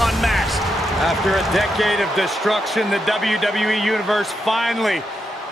unmasked. After a decade of destruction, the WWE Universe finally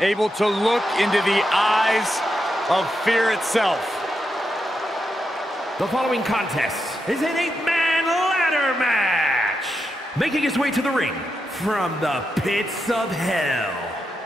able to look into the eyes of fear itself. The following contest is an eight-man ladder match. Making his way to the ring from the pits of hell.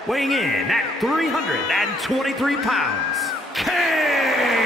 Weighing in at 323 pounds, Kane!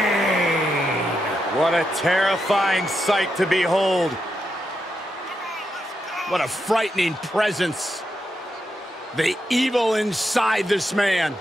What a terrifying sight to behold. What a frightening presence. The evil inside this man.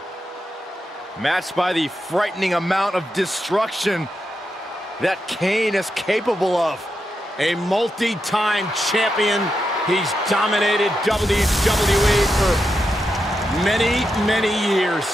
Matched by the frightening amount of destruction that Kane is capable of. A multi-time champion. He's dominated WWE for many, many years.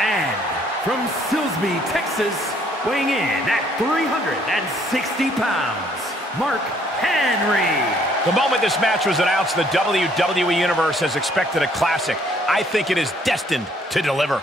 And from Silsbee, Texas, weighing in at 360 pounds, Mark Henry. The moment this match was announced, the WWE Universe has expected a classic. I think it is destined to deliver.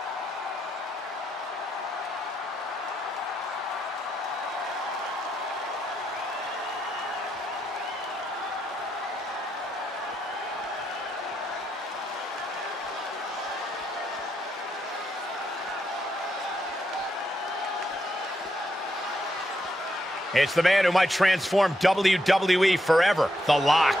It's the man who might transform WWE forever, The Lock.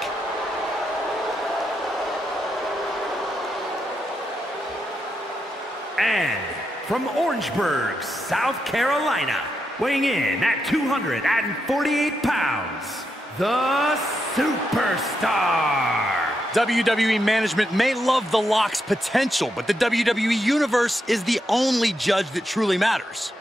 And from Orangeburg, South Carolina, weighing in at 248 pounds, the Superstar. WWE management may love the Lock's potential, but the WWE Universe is the only judge that truly matters.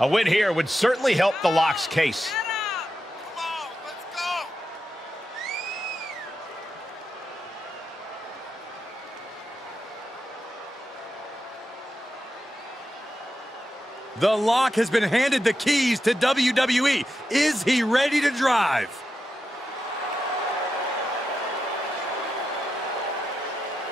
A win here would certainly help The Lock's case. The Lock has been handed the keys to WWE. Is he ready to drive?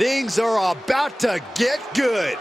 Things are about to get good.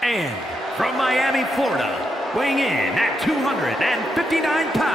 And from Miami, Florida, weighing in at 259 pounds,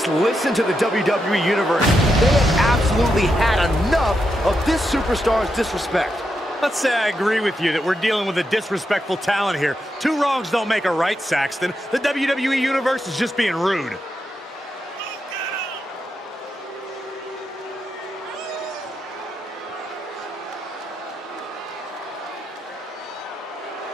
Just listen to the WWE Universe. They have absolutely had enough of this superstar's disrespect. Let's say I agree with you that we're dealing with a disrespectful talent here. Two wrongs don't make a right, Saxton. The WWE Universe is just being rude.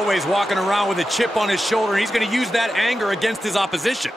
Always walking around with a chip on his shoulder, and he's going to use that anger against his opposition.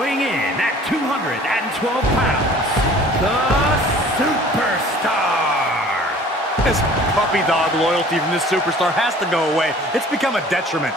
Weighing in at 212 pounds, the Superstar. This puppy dog loyalty from this superstar has to go away. It's become a detriment.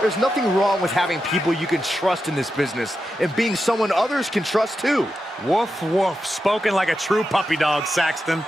There's nothing wrong with having people you can trust in this business and being someone others can trust too. Woof, woof. Spoken like a true puppy dog, Saxton.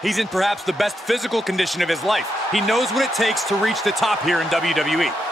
He's in perhaps the best physical condition of his life. He knows what it takes to reach the top here in WWE.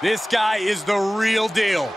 This guy is the real deal.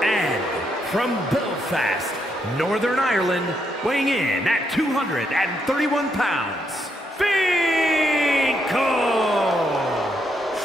And from Belfast, Northern Ireland, weighing in at 231 pounds, Finkel!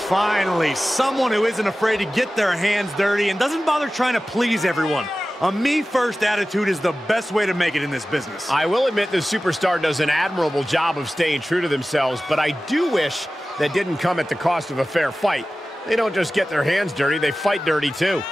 Finally, someone who isn't afraid to get their hands dirty and doesn't bother trying to please everyone. A me-first attitude is the best way to make it in this business. I will admit the superstar does an admirable job of staying true to themselves, but I do wish that didn't come at the cost of a fair fight. They don't just get their hands dirty, they fight dirty too.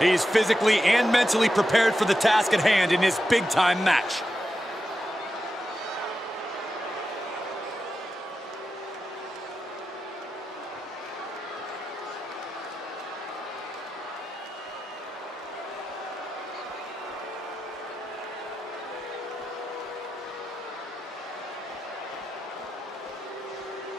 He's physically and mentally prepared for the task at hand in his big-time match.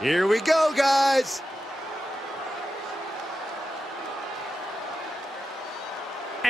Here we go, guys.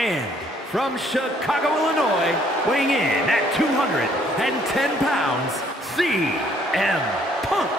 And from Chicago, Illinois, weighing in at 210 pounds, CM Punk.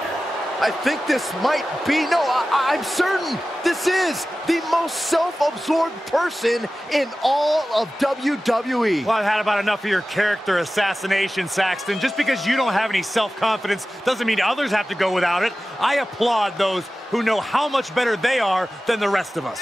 I think this might be, no, I, am certain this is the most self-absorbed person in all of WWE. Well, I've had about enough of your character assassination, Saxton. Just because you don't have any self-confidence doesn't mean others have to go without it. I applaud those who know how much better they are than the rest of us.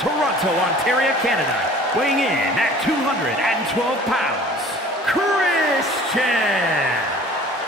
Toronto, Ontario, Canada, weighing in at 212 pounds, Christian.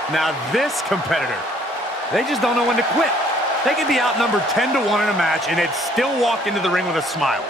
Now this competitor, they just don't know when to quit. They could be outnumbered 10 to 1 in a match and they'd still walk into the ring with a smile.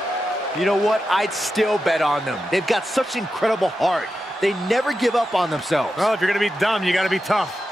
You know what? I'd still bet on them. They've got such incredible heart. They never give up on themselves. Well, if you're going to be dumb, you got to be tough.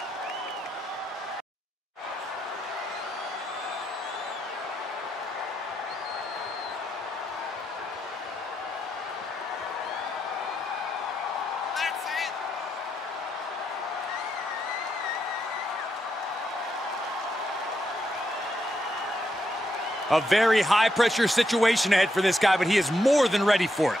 A very high-pressure situation ahead for this guy, but he is more than ready for it.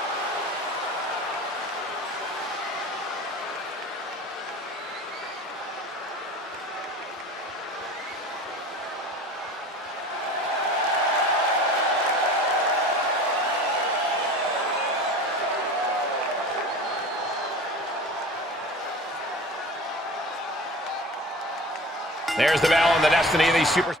There's the bell and the destiny of these superstars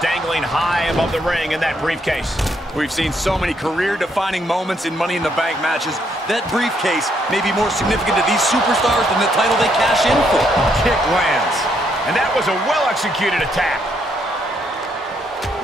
dangling high above the ring in that briefcase. We've seen so many career-defining moments in Money in the Bank matches. That briefcase may be more significant to these superstars than the title they cash in for. Kick lands. And that was a well-executed attack.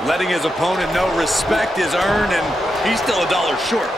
Letting his opponent know respect is earned, and he's still a dollar short.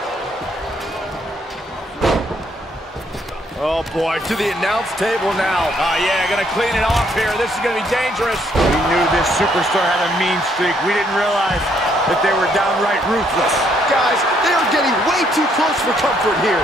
Oh, boy, to the announce table now. Oh, yeah, gonna clean it off here. This is gonna be dangerous. We knew this superstar had a mean streak. We didn't realize that they were downright ruthless. Guys, they are getting way too close for comfort here.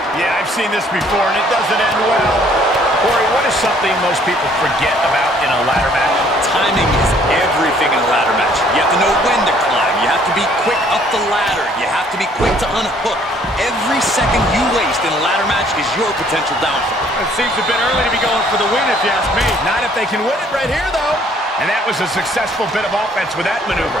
Yeah, I've seen this before, and it doesn't end well. Corey, what is something most people forget about in a ladder match? Timing is everything in a ladder match. You have to know when to climb. You have to be quick up the ladder. You have to be quick to unhook. Every second you waste in a ladder match is your potential downfall. It seems a bit early to be going for the win, if you ask me. Not if they can win it right here, though. And that was a successful bit of offense with that maneuver.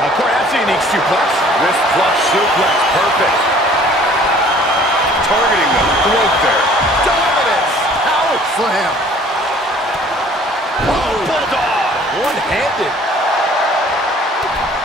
Uh, Corey, that's a unique suplex. Wrist clutch suplex, perfect. Targeting slam. Oh, Bulldog. One-handed.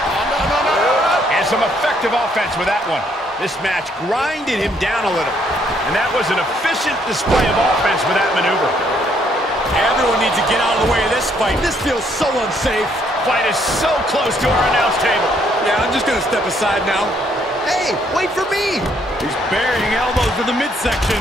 Oh, and some effective offense with that one. This match grinded him down a little. And that was an efficient display of offense with that maneuver. Everyone needs to get out of the way of this fight. This feels so unsafe. Fight is so close to our announce table. Yeah, I'm just going to step aside now. Hey, wait for me. He's burying elbows in the midsection.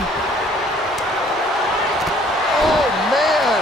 Oh, man.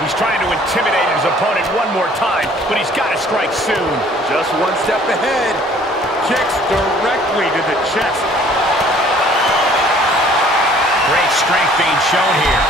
He's trying to intimidate his opponent one more time, but he's got to strike soon. Just one step ahead. Kicks directly to the chest. Great strength being shown here.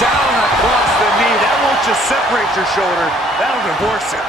Down across the knee. That won't just separate your shoulder. That'll divorce it.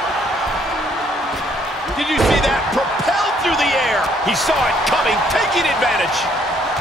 Did you see that? Propelled through the air. He saw it coming, taking advantage.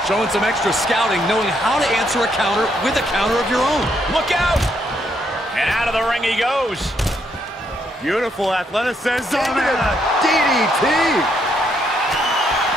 Showing some extra scouting, knowing how to answer a counter with a counter of your own. Look out! And out of the ring he goes. Beautiful athleticism. Into the DDT.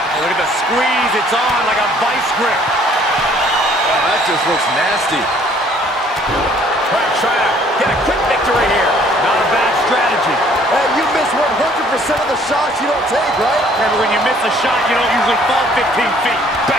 Oh, look at the squeeze. It's on like a vice grip. Oh, that just looks nasty. Right, trying to get a quick victory here. Not a bad strategy. Hey, you miss 100% of the shots you don't take, right? Yeah, but when you miss a shot, you don't usually fall 15 feet. Backbreaker.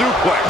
Suplex.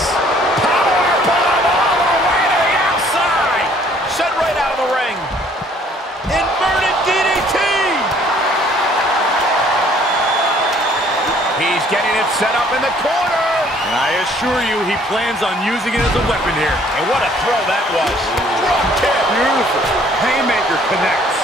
Power bomb all the way to the outside. Sent right out of the ring. Inverted DDT. He's getting it set up in the corner. And I assure you, he plans on using it as a weapon here. And what a throw that was. Drop kick. Beautiful. Haymaker connects.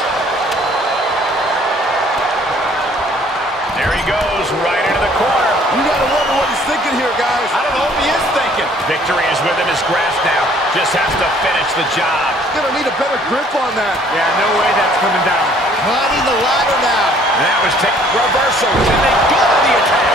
There he goes, right into the corner. You gotta wonder what he's thinking here, guys. I don't know what he is thinking. Victory is within his grasp now. Just has to finish the job. He's gonna need a better grip on that. Yeah, no way that's coming down. Climbing the ladder now. That was take reversal. Can they go to the attack?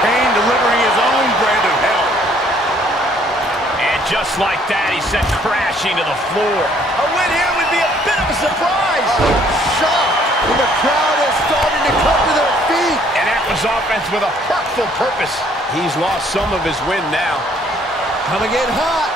Kane delivering his own brand of hell. And just like that, he sent crashing to the floor. A win here would be a bit of a surprise. Oh, shock. And the crowd is starting to come to their. And that was offense with a hurtful purpose. He's lost some of his win now. Coming in hot.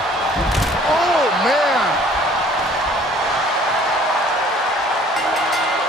Oh, man.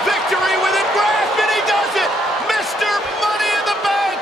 Victory within grasp, and he does it! Mr. Money in the Bank!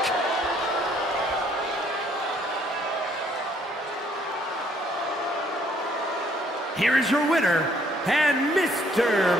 Here is your winner and Mr.